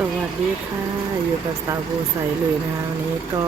สวัสดีค่ะ อยู่กับสาวโบใสเลยนะคะวันนี้ก็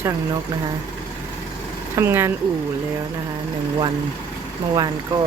ช่างนกนะคะทำงานอู่แล้วนะคะหนึ่งวันเมื่อวานก็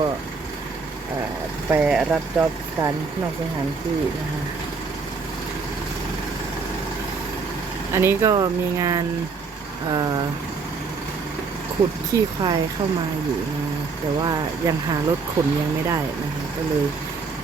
ไปรับจอบกันนอกสถานที่นะคะ อันนี้ก็มีงานขุดขี้ควายเข้ามาอยู่นะแต่ว่ายังหารถขนยังไม่ได้นะคะ ก็เลย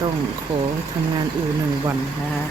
ต้องขอทำงานอู่หนึ่งวันนะคะ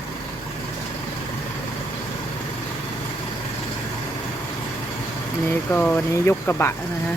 นี่ก็วันนี้ยกกระบะนะฮะ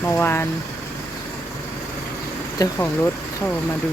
เมื่อวาน เจ้าของรถเข้ามาดู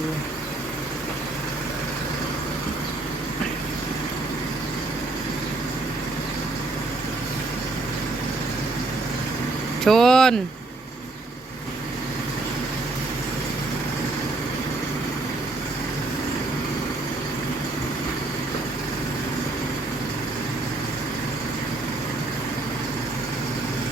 ชน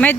ไม่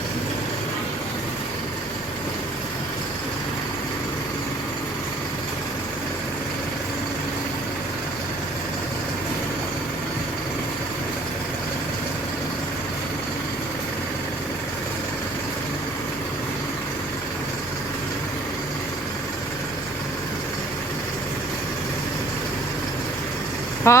พอ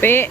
เป๊ะ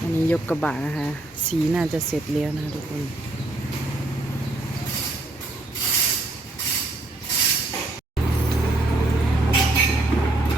อันนี้ยกกระบะนะคะ สีน่าจะเสร็จแล้วนะทุกคน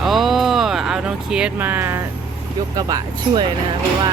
โอ้ เอาน้องเคสมา ยกกระบะช่วยนะคะเพราะว่า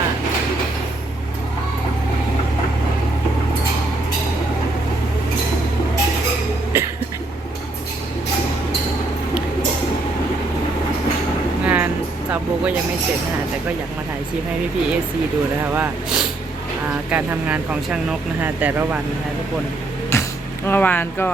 งานซาโบก็ยังไม่เสร็จนะคะแต่ก็อยากมาถ่ายคลิปให้พี่พีเอซีดูนะคะว่าาการทำงานของช่างนกนะคะแต่ละวันนะคะทุกคนเมื่อวานก็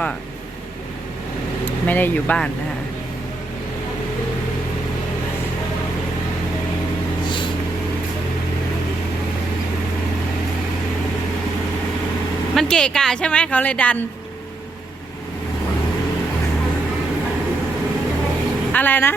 ไม่ได้อยู่บ้านนะคะ มันเกะกะใช่ไหมเขาเลยดัน อะไรนะ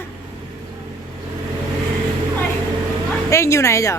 เอ็งอยู่ไหนจ๊ะ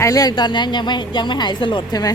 ไอเรื่องตอนนั้นยังไม่ยังไม่หายสลดใช่ไหม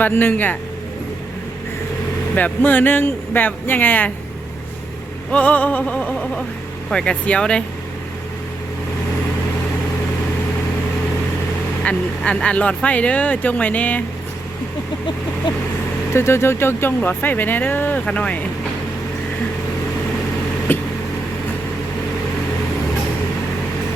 วันหนึ่งอะแบบมือหนึงแบบยังไงอะโอ้โอ้โอ้โอ้โอ้โอ้ข่อยกระเซียวเด้อันอันอันหลอดไฟเด้อจงไว้แน่จงจงจงจงจงหลอดไฟไปแน่เด้อขะหน่อย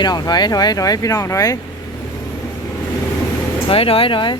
พี่น้องถอยถอยถอยพี่น้องถอยถอยถอยถอย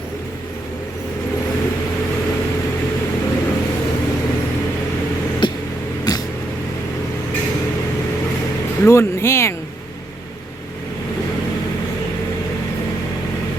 รุ่นแห้ง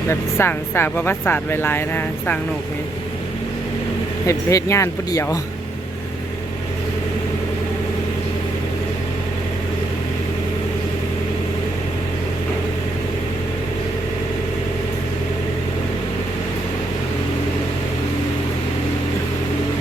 แบบสั่งสั่งประวัติศาสตร์ไว้หลายนะสั่งหนกนี่เห็ดเห็ดงานผู้เดียว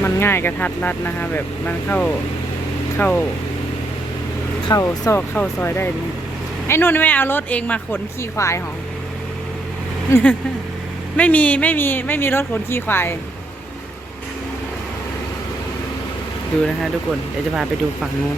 มันง่ายกระทัดรัดนะคะ แบบมันเข้าเข้า เข้าซอกเข้าซอยได้นี่ไอ้นุ่นไม่เอารถเองมาขนขี้ควายหรอไม่มีไม่มีไม่มีรถขนขี้ควาย ดูนะคะทุกคนเดี๋ยวจะพาไปดูฝั่งนู้น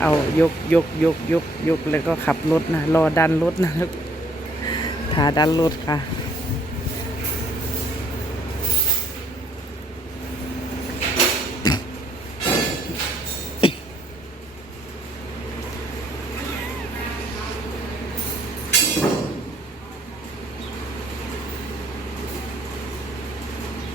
เอายกยกยกยกยกแล้วก็ขับรถนะรอดันรถนะถาดันรถค่ะ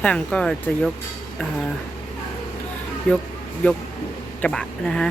ช่างก็จะยกยกยกกระบะนะฮะ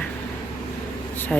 ใช้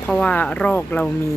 เพราะว่ารอกเรามี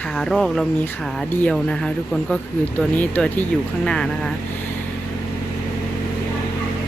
ขารอกเรามีขาเดียวนะคะ ทุกคนก็คือตัวนี้ตัวที่อยู่ข้างหน้านะคะ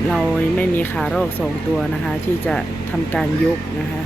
เราไม่มีขารอกสองตัวนะคะ ที่จะทำการยกนะคะ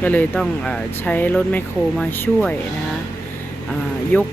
ก็เลยต้องอใช้รถแมคโครมาช่วยนะคะ ยก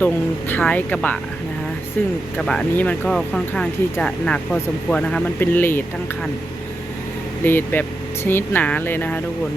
ตรงท้ายกระบะนะคะซึ่งกระบะนี้มันก็ค่อนข้างที่จะหนักพอสมควรนะคะ มันเป็นเลดทั้งคันเลดแบบชนิดหนาเลยนะคะทุกคน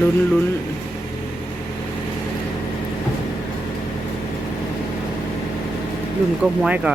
ลุ้นลุ้นลุ้นก็ห้วยก็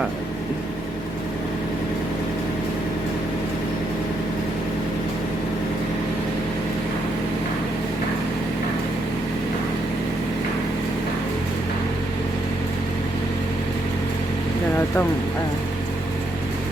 เดี๋ยวเราต้องอ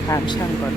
ถามช่างก่อน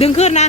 ดึงขึ้นนะ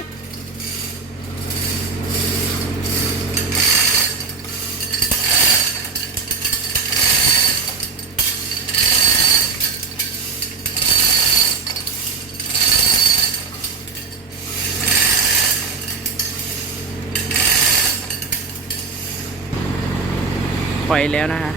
อยแล้วนะคะ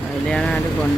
ปล่อยแล้วนะทุกคน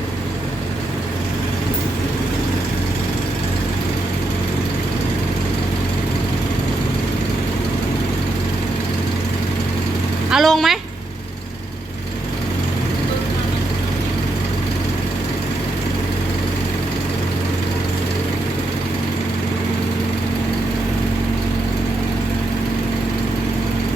เอาลงไหม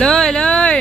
เลยเลย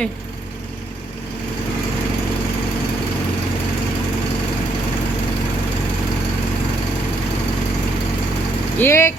อีก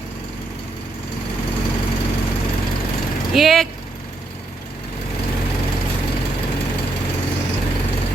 อีก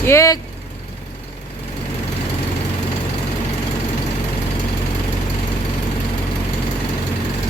อีก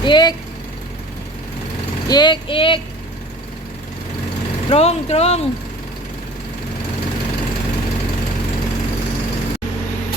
อีก อีก อีก ตรงตรง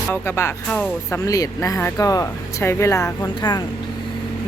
เอากระบะเข้าสำเร็จนะคะ ก็ใช้เวลาค่อนข้าง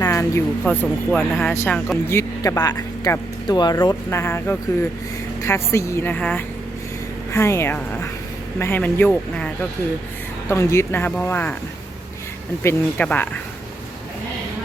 นานอยู่พอสมควรนะคะ ช่างก็ยึดกระบะกับตัวรถนะคะ ก็คือคัสซีนะคะ ให้อ่าไม่ให้มันโยกนะคะก็คือต้องยึดนะคะ เพราะว่ามันเป็นกระบะ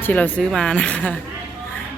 ที่เราซื้อมานะคะ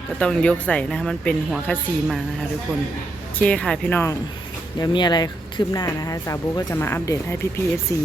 ก็ต้องยกใส่นะคะ มันเป็นหัวคัสซีมานะคะ ทุกคนโอเคค่ะพี่น้อง เดี๋ยวมีอะไรคืบหน้านะคะ สาวโบก็จะมาอัปเดตให้พี่พีเอฟซี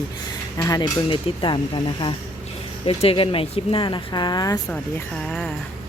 นะคะในเบื้องในติดตามกันนะคะเดี๋ยวเจอกันใหม่คลิปหน้านะคะ สวัสดีค่ะ